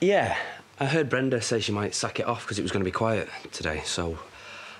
Yeah, I heard Brenda say she might sack it off because it was going to be quiet today, so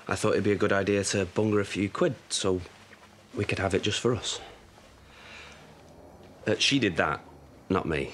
I thought it'd be a good idea to bunger a few quid so we could have it just for us. Uh, she did that, not me.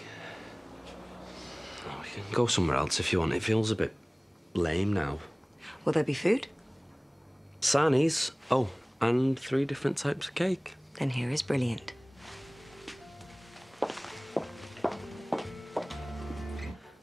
Oh, we can go somewhere else if you want. It feels a bit lame now. Will there be food? Sarnies. Oh, and three different types of cake. Then here is brilliant.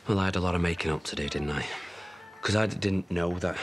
Well, I had a lot of making up to do, didn't I? Because I didn't know that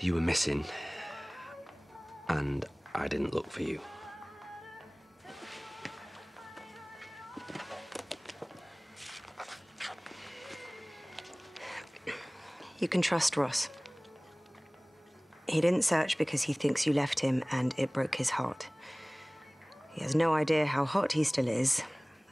you were missing, and I didn't look for you. You can trust Ross. He didn't search because he thinks you left him and it broke his heart. He has no idea how hot he still is.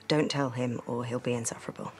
Don't tell him or he'll be insufferable.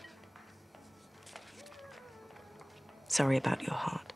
Sorry about your heart.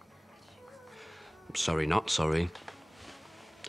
Sorry, not sorry.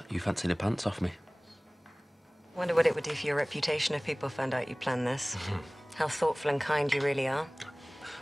You fancy the pants off me? Wonder what it would do for your reputation if people found out you planned this. Mm-hmm. How thoughtful and kind you really are.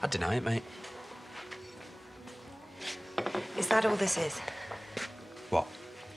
I deny it, mate. Is that all this is? What?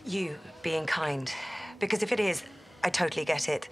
You being kind. Because if it is, I totally get it.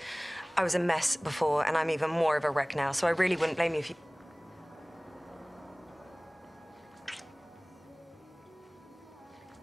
I was a mess before, and I'm even more of a wreck now, so I really wouldn't blame you if you.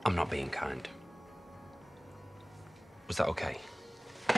I'm not being kind. Was that okay? Do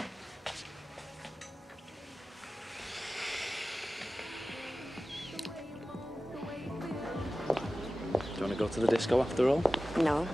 you want to go to the disco after all? No.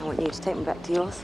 I want you to take me back to yours.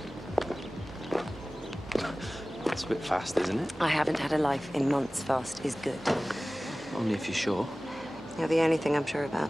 It's a bit fast, isn't it? I haven't had a life in months. Fast is good. Only if you're sure. You're the only thing I'm sure about.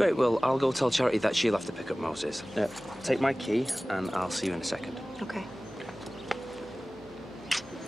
Great, well, I'll go tell Charity that she'll have to pick up Moses. Uh, take my key, and I'll see you in a second. Okay.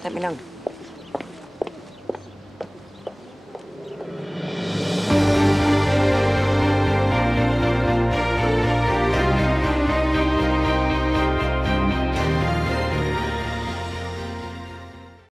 Let me know.